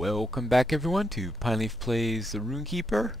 Welcome back everyone to Pineleaf Plays the Runekeeper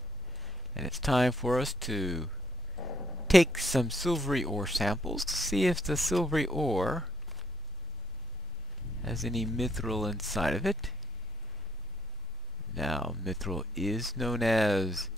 and it's time for us to take some silvery ore samples to see if the silvery ore has any mithril inside of it. Now mithril is known as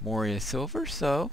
Moria silver so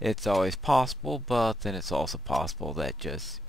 it's always possible but then it's also possible that just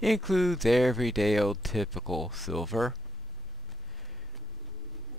includes everyday old typical silver.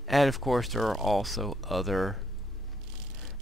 And of course there are also other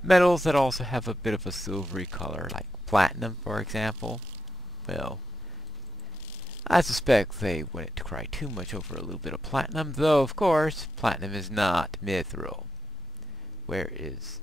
metals that also have a bit of a silvery color, like platinum for example. Well, I suspect they wouldn't cry too much over a little bit of platinum, though of course platinum is not mithril. Where is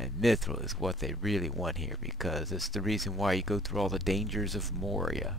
and mithril is what they really want here because it's the reason why you go through all the dangers of Moria.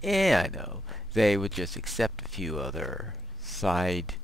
Yeah, I know. They would just accept a few other side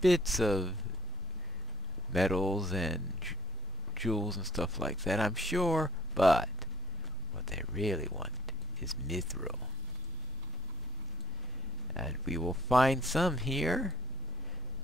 bits of metals and jewels and stuff like that, I'm sure, but what they really want is mithril. And we will find some here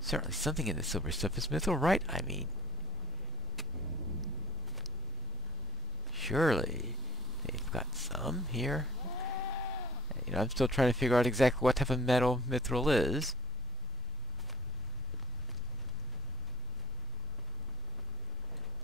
Certainly something in the silver stuff is mithril, right? I mean, surely they've got some here. You know, I'm still trying to figure out exactly what type of metal mithril is.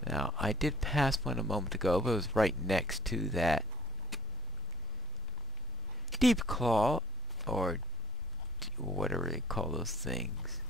Now, I did pass one a moment ago, but it was right next to that deep claw, or whatever they call those things.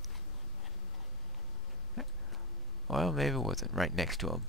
Well, maybe it wasn't right next to him.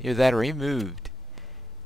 Either that or he moved.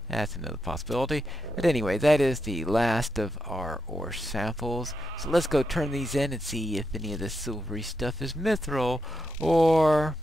That's another possibility. But anyway, that is the last of our ore samples. So let's go turn these in and see if any of this silvery stuff is mithril or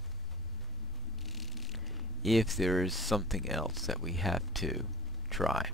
if there is something else that we have to try.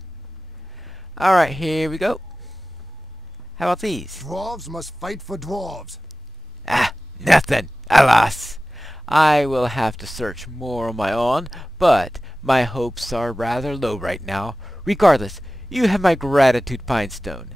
Alright, here we go. How about these? Dwarves must fight for dwarves. Ah, nothing. Alas. I will have to search more on my own, but my hopes are rather low right now. Regardless, you have my gratitude, Pinestone.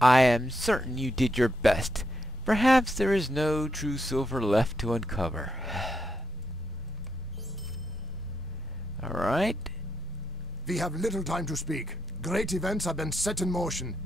I am certain you did your best. Perhaps there is no true silver left to uncover. Alright. We have little time to speak. Great events have been set in motion.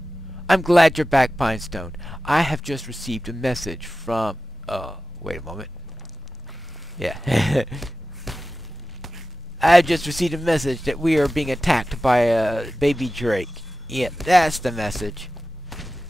I'm glad you're back, Pinestone. I have just received a message from... Uh, wait a moment. Yeah. I just received a message that we are being attacked by a baby drake. Yeah, that's the message.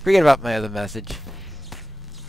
Forget about my other message.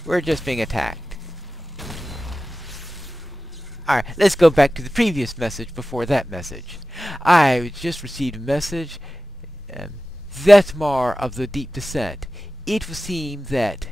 We're just being attacked. Alright, let's go back to the previous message before that message. I just received a message. Um, Zetmar of the Deep Descent. It would seem that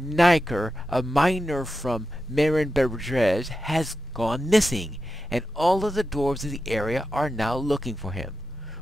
Niker, a miner from Marin has gone missing, and all of the dwarves in the area are now looking for him.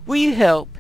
Will you help?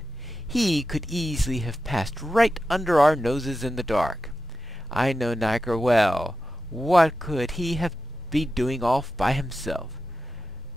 He could easily have passed right under our noses in the dark. I know Niker well. What could he have been doing off by himself?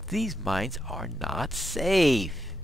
These mines are not safe.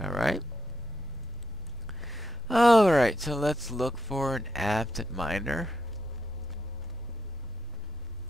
Alright. Alright, so let's look for an absent miner.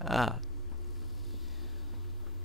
Ah.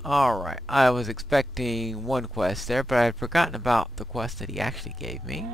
Alright, I was expecting one quest there, but I had forgotten about the quest that he actually gave me.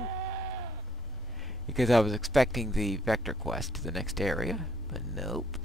Because I was expecting the vector quest to the next area, but nope.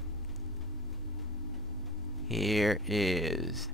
Here is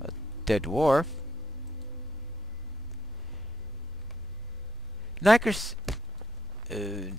a dead dwarf. Nikers... Uh,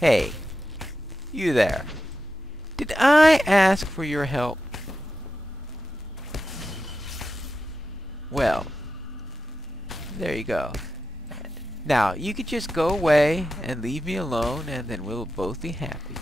hey. You there. Did I ask for your help? Well, there you go. Now, you could just go away and leave me alone, and then we'll both be happy.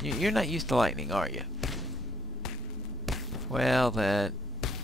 You're not used to lightning, are you? Well, then...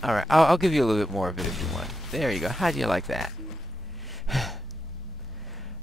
Alright, I'll, I'll give you a little bit more of it if you want. There you go. How do you like that?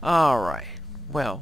Alright. Well,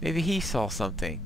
Maybe he saw something.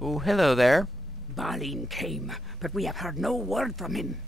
Oh, hello there. Balin came, but we have heard no word from him.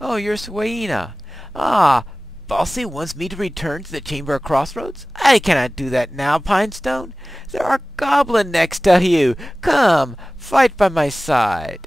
Oh, you're Swaina. Ah, Balsi wants me to return to the Chamber of Crossroads? I cannot do that now, Pinestone. There are goblin necks to you. Come, fight by my side.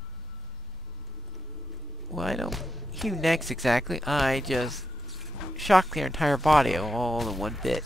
Well, I don't hew necks exactly. I just shock their entire body all in one bit.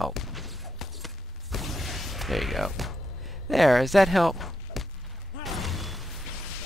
Oh. There you go. There, does that help?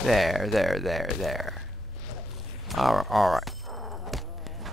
There, there, there, there. Alright, alright.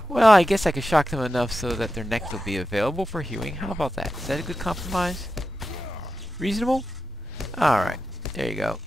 Well, I guess I could shock them enough so that their necks will be available for hewing. How about that? Is that a good compromise? Reasonable? Alright, there you go.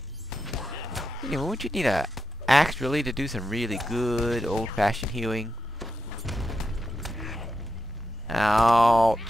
Anyway, would you need a axe really to do some really good old-fashioned hewing? Ouch.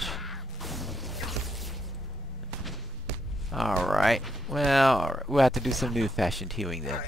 Alright. Well, all right. we'll have to do some new-fashioned hewing then.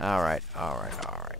Alright, alright, alright.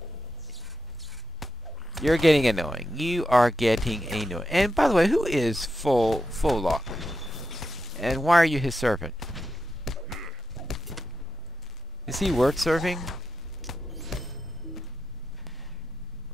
You're getting annoying. You are getting annoying. And by the way, who is Full Folok? And why are you his servant? Is he worth serving?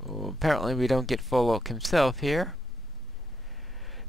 Well, apparently we don't get Folok himself here.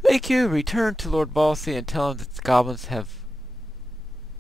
Make you return to Lord Balsi and tell him that the goblins have...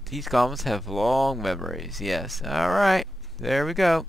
These goblins have long memories. Yes. Alright. There we go.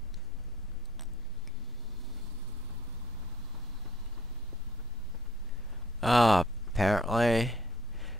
Ah, apparently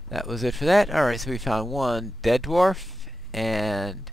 that was it for that. Alright, so we found one dead dwarf and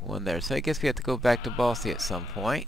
one there. So I guess we have to go back to Balsi at some point.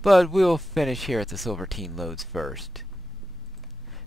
But we'll finish here at the Silvertine Lodes first.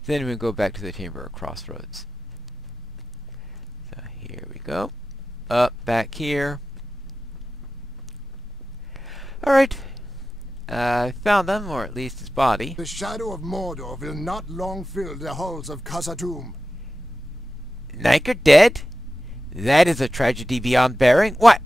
Then we go back to the Chamber of Crossroads. So here we go. Up, back here. Alright. Uh, I found them, or at least his body. The shadow of Mordor will not long fill the halls of Khazad-dûm. Nightjar dead? That is a tragedy beyond bearing. What?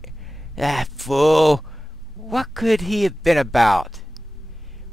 That fool. What could he have been about?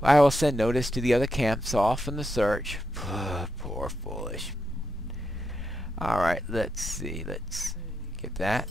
I will send notice to the other camps off in the search. Poor foolish. Alright, let's see. Let's get that.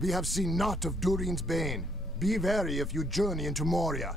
We have seen naught of Durin's Bane. Be wary if you journey into Moria.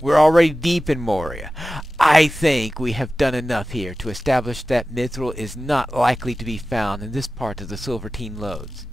We're already deep in Moria. I think we have done enough here to establish that Mithril is not likely to be found in this part of the Silvertine Lodes.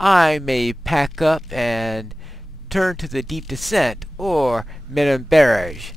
I may pack up and turn to the Deep Descent or Menamberge.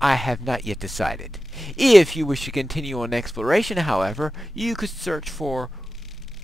I have not yet decided. If you wish to continue on exploration, however, you could search for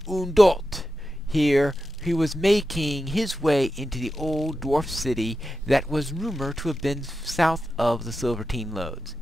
Undot. Here, he was making his way into the old dwarf city that was rumored to have been south of the Silvertine Lodes.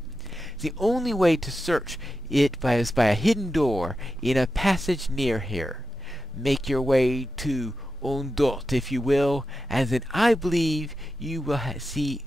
The only way to search it is by a hidden door in a passage near here. Make your way to Undot, if you will, and then I believe you will see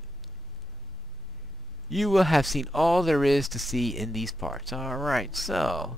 you will have seen all there is to see in these parts. Alright, so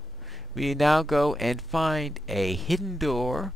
we now go and find a hidden door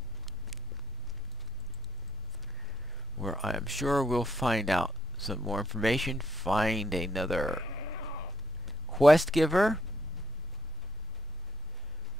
where I am sure we'll find out some more information, find another quest giver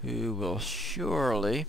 who will surely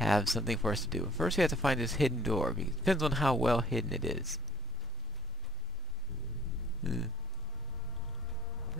have something for us to do. First we have to find this hidden door. It depends on how well hidden it is. Hmm.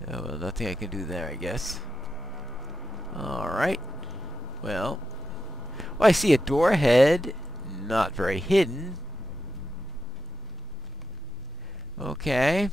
Oh, well, nothing I can do there, I guess. Alright. Well. Well, I see a door ahead. Not very hidden. Okay.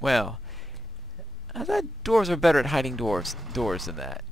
Well. I thought doors were better at hiding doors doors than that.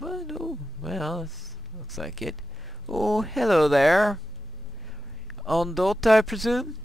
Well, no. Well, looks like it. Oh, hello there. Undot, I presume?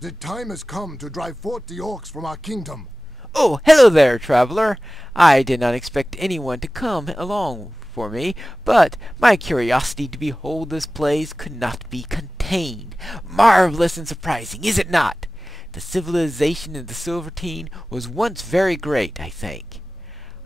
The time has come to drive forth the orcs from our kingdom. Oh, hello there, traveler. I did not expect anyone to come along for me, but my curiosity to behold this place could not be contained. Marvelous and surprising, is it not? The civilization of the Silvertine was once very great, I think.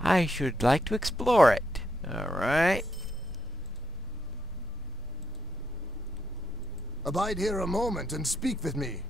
I should like to explore it. Alright. Abide here a moment and speak with me.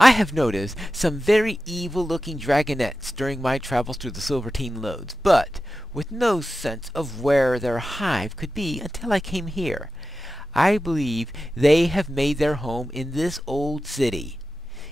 I have noticed some very evil-looking dragonettes during my travels through the Silvertine Lodes, but with no sense of where their hive could be until I came here. I believe they have made their home in this old city.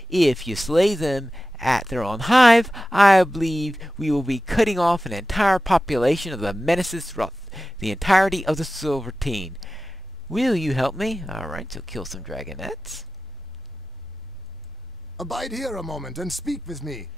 If you slay them at their own hive, I believe we will be cutting off an entire population of the menaces throughout the entirety of the Silvertine. Will you help me? Alright, so kill some dragonettes. Abide here a moment and speak with me.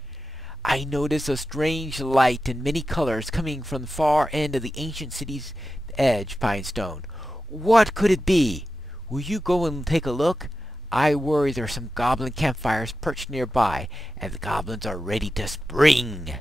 I notice a strange light in many colors coming from the far end of the ancient city's edge, Pinestone. What could it be? Will you go and take a look? I worry there are some goblin campfires perched nearby, and the goblins are ready to spring.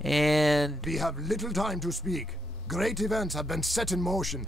And We have little time to speak. Great events have been set in motion.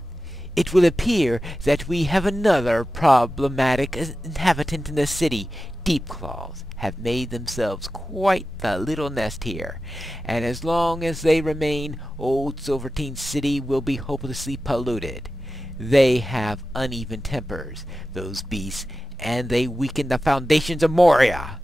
it will appear that we have another problematic inhabitant in the city. Deepclaws have made themselves quite the little nest here, and as long as they remain, old Silvertine City will be hopelessly polluted. They have uneven tempers, those beasts, and they weaken the foundations of Moria.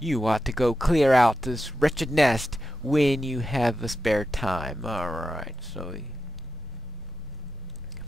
You ought to go clear out this wretched nest when you have the spare time. Alright, so...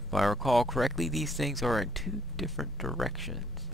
If I recall correctly, these things are in two different directions.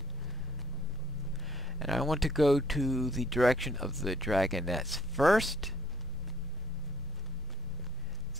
And I want to go to the direction of the dragonettes first.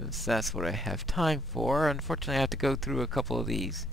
Since that's what I have time for. Unfortunately, I have to go through a couple of these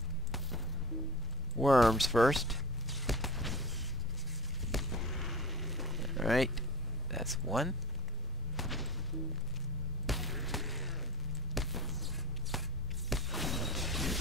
worms first. Alright, that's one.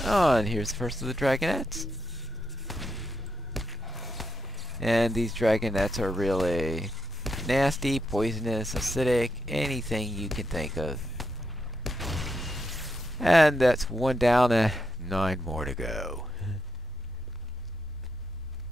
Oh, and here's the first of the dragonettes. And these dragonettes are really nasty, poisonous, acidic, anything you can think of. And that's one down and nine more to go.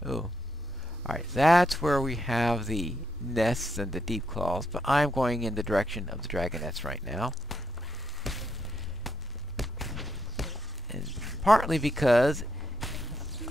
oh. Alright, that's where we have the nests and the deep claws, but I'm going in the direction of the dragonettes right now. And partly because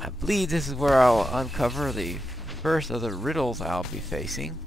I believe this is where I'll uncover the first of the riddles I'll be facing.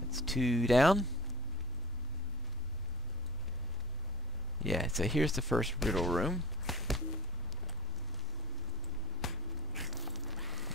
That's two down. Yeah, so here's the first riddle room.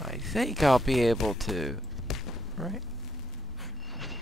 I think I'll be able to... Right?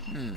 Hmm.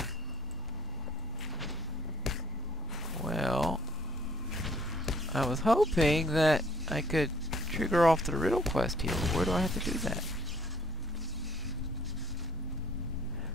Well... I was hoping that I could trigger off the riddle quest here. Where do I have to do that?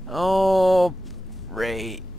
Oh, great.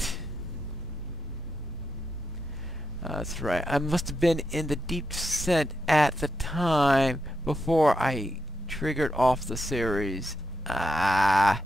That's right. I must have been in the deep descent at the time before I triggered off the series. Ah.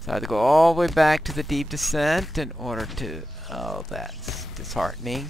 So I had to go all the way back to the deep descent in order to... Oh, that's disheartening.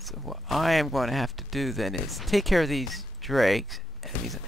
So what I am going to have to do then is take care of these drakes. And these,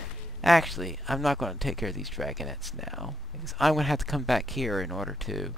actually, I'm not going to take care of these dragonettes now. Because I'm going to have to come back here in order to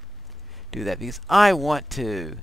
do that. Because I want to...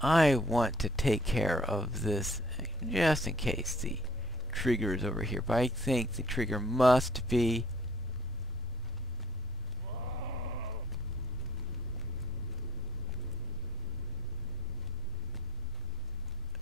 I want to take care of this just in case the trigger is over here. But I think the trigger must be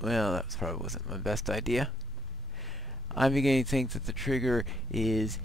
Well, that probably wasn't my best idea. I'm beginning to think that the trigger is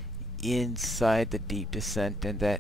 inside the deep descent and that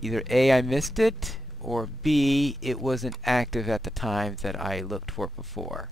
either A, I missed it, or B, it wasn't active at the time that I looked for it before.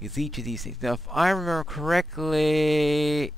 Because each of these things... Now, if I remember correctly...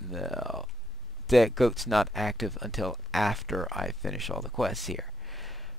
No. That goat's not active until after I finish all the quests here.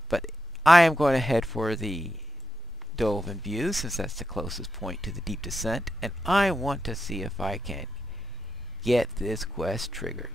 But I am going to head for the Dolven View, since that's the closest point to the deep descent, and I want to see if I can get this quest triggered.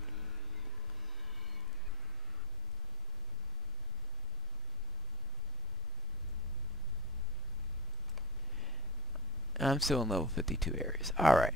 I'm still in level 52 areas. Alright.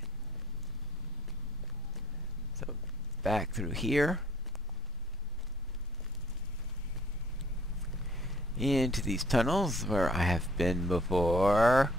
So, back through here. Into these tunnels where I have been before.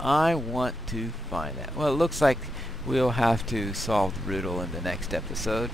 I want to find that. Well, it looks like we'll have to solve the riddle in the next episode.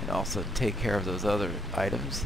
And also take care of those other items.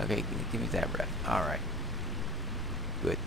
Okay, give me, that rep. Alright. Good.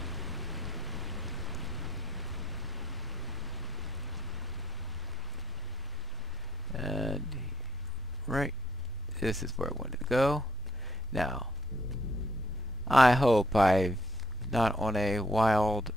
And right, this is where I wanted to go. Now, I hope I'm not on a wild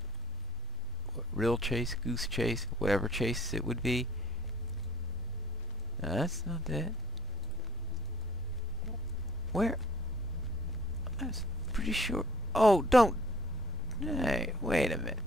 real chase, goose chase, whatever chase it would be. No, that's not that. Where? That's pretty sure. Oh, don't. Hey, wait a minute.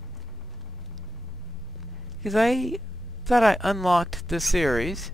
Because I thought I unlocked the series.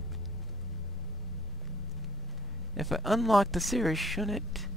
If I unlock the series, shouldn't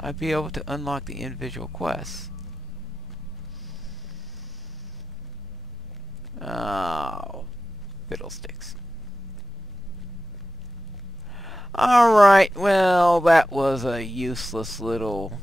I be able to unlock the individual quests? Oh, fiddlesticks. Alright, well, that was a useless little...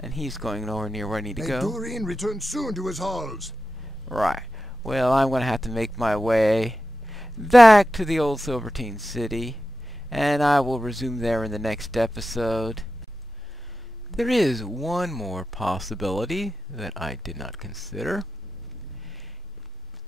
And he's going nowhere near where I need to go. Durin return soon to his halls. Right. Well, I'm going to have to make my way back to the old Silvertine City, and I will resume there in the next episode. There is one more possibility that I did not consider,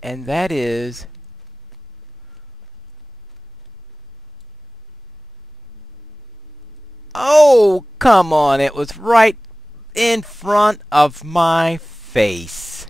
and that is Oh, come on. It was right in front of my face.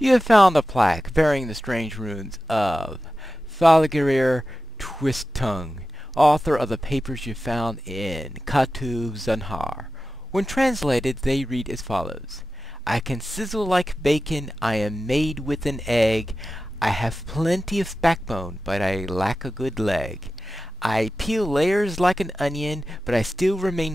you have found a plaque bearing the strange runes of Thaligerir Twisttongue, author of the papers you found in Katub Zunhar. When translated, they read as follows. I can sizzle like bacon, I am made with an egg, I have plenty of backbone, but I lack a good leg. I peel layers like an onion, but I still remain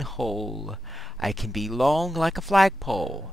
whole. I can be long like a flagpole,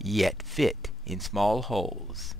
yet fit in small holes.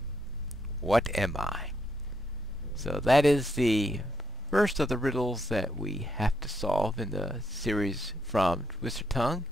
What am I? So that is the first of the riddles that we have to solve in the series from Twisted Tongue.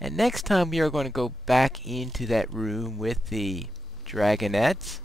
And next time we are going to go back into that room with the dragonettes.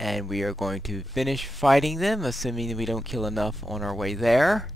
And we are going to finish fighting them, assuming that we don't kill enough on our way there.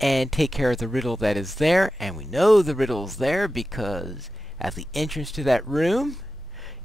And take care of the riddle that is there. And we know the riddle is there because at the entrance to that room,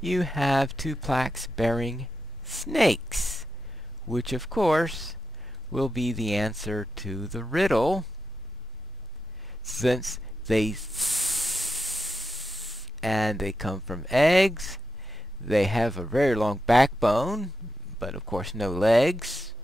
you have two plaques bearing snakes. Which, of course, will be the answer to the riddle. Since they and they come from eggs. They have a very long backbone, but of course no legs.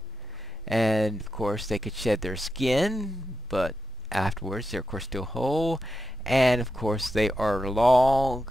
And of course they could shed their skin, but afterwards they're of course still whole. And of course they are long,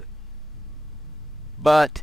but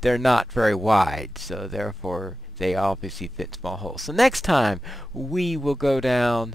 they're not very wide, so therefore they obviously fit small holes. So next time we will go down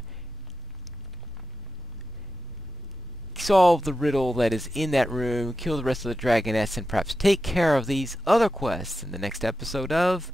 solve the riddle that is in that room, kill the rest of the dragonettes, and perhaps take care of these other quests in the next episode of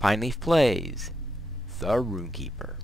Pineleaf Plays, The Runekeeper.